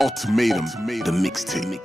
Ultimatum, the mixtape.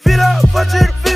Villa voiture Vivian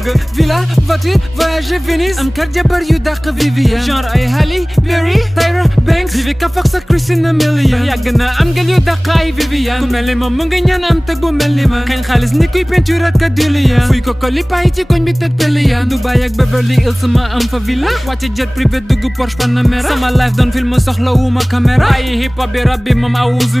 Vogue فيلا فاتي فواياجي فينيس أمكار جبر يداق فيفيان جان رأي هالي بيري تايرا بانكس فيفيكا فاقسا كريستينا مليان يا قنا أم قال يداق أي فيفيان كمالي مام مونغنيان أم تقو مالي مان كان خالص نيكوي بنتورات كدوليان فوي كوكولي بايتي كون بيتك تليان دبايك بيفرلي إلسا ما أم فيلا واتي جر بريفيت دوغو بورش باناميرا سما لايف دون فيلم صخلا وما كاميرا أي هيبا بربي مام أعوذ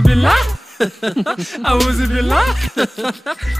بالله أعوذ بالله.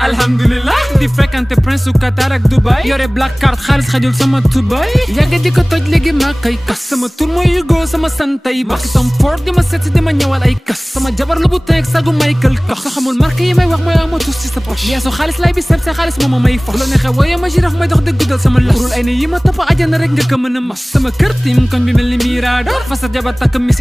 الحمد لله دي فاك انت برنس وكاتارك دبي يوري بلاك كارت خالص خدي سما دبي يا قدي كتوج لقي ما قيكس سما تول مو يجو سما سنتي باك سما فورد دي ما سيت دي ما نيوال اي كس سما جبر لبو تيك ساقو مايكل كخ سما الماركي ما يوغ ما يامو توسي سبوش يا سو خالص لاي بيسبس خالص ماما ما يفوش لوني خوايا ما جيرف ما دي قدل سما لس رول ايني يما طبا عجانا نرق دي من مص سما كرتي ممكن بملي ميرادور فسر جابتا كميس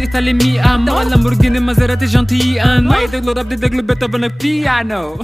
ايطالي مي ام ولا مرجين مزرات جانتي ان ما rapte de glubeta van een piano.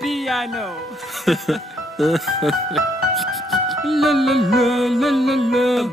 piano.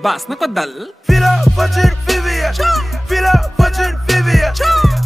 Bas, na kadal. Vila vachir vivia. Vila vachir vivia.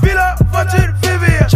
Vila vachir vivia.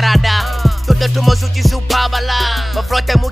Di génne barada tuddatuma su baabala ma frotte mu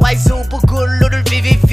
ma su bëggul lu dul VVV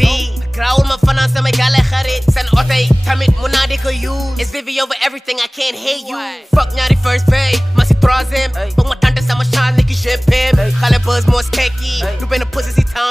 grawul ma fanaan samay gale xarit seen oto tamit mu naa di ko use It's Vivi over everything I can't hate you. Fuck ñaari first pay ma si troisième foog ma tante sama chance ni ki GPM xale buzz moo skekki du benn pussy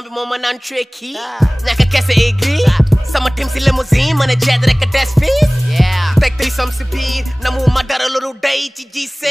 si town bi moo ma naan tricky ñàkk kese aigri ah. sama tim si limousine mën a jet rek a des fii teg tey sam si biir namu ma dara lu dul day ci G6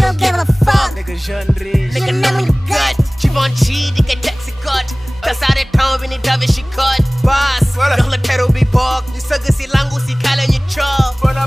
Don't give a fuck. nigga namuñ gut. Givenchy di nga teg si code tasaare temps bi ni davi si code baas jox la teru bi boog ñu sëgg si langu si kale ñu coob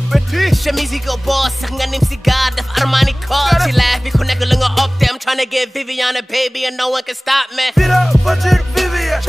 Bon appétit chemise yi ko boss nim si gaar def Armani code ci life bi ku nekk la nga opté I'm trying to get Viviana baby and no one can stop me. Villa voiture Vivian.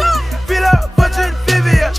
Villa voiture Vivian.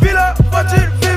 Villa voiture Vivian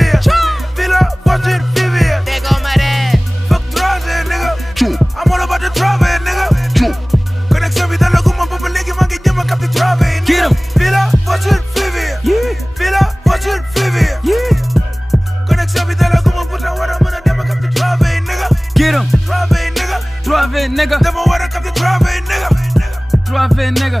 Trave nigga.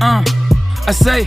Uh, I say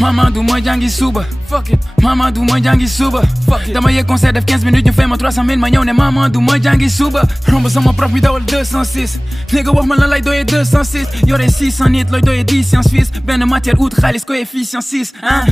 Mama du ma jàngi suba. Fuck it. Mama du ma jàngi suba. Fuck it. Dama yëg concert def 15 minutes ñu fay ma 300 000 ma ñëw ne Mama du ma jàngi suba. Romb sama prof mi dawal 206 Nigga wax ma lan lay doyee 206 Yore 600 nit looy doyee 10 science fils Benn matière out xaalis coefficient 6 hein?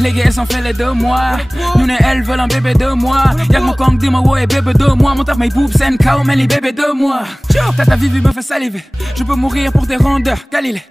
Les gars, elles ont fait les deux mois. Nous, elles veulent un bébé de moi. Y'a que mon kang dit, moi, et bébé de moi. Mon taf, my boobs and cow, mais les bébés de moi. T'as ta vie, me fait saliver. Je peux mourir pour des rondeurs. Galilée.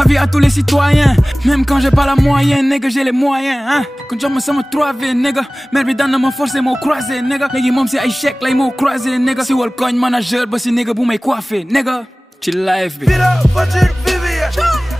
Avis à tous les citoyens, même quand j'ai pas la moyenne, nigga, j'ai les moyens, hein. Quand je me sens trouvé, nigga, merde, dans mon force, mon croisé, nigga. Nigga, même si I check, là, mon croisé, nigga. Si wall coin manager, bossy, nigga, boum, et coiffé, nigga. Chill life, bitch. Villa, voiture, Vivia.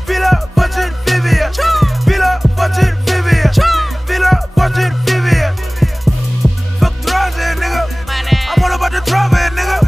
Villa, voiture, Vivia. Villa, voiture, Vivian Villa voiture Vivian Fuck troisième nigga. I'm all about the travail nigga.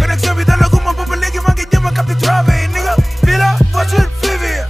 Connexion bi dalaguma boobu léegi maa ngi jëm a capté travail nigga. Villa voiture Vivian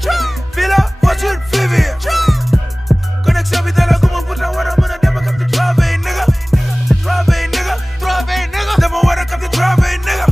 Villa voiture Vivian Connexion bi dalaguma pourtant war a mën a dem a capté travail nigga Travail nigga Travail nigga. Dama war a capté travail nigga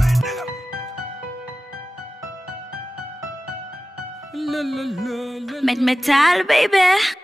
La, la, la, la, Med Metal, baby.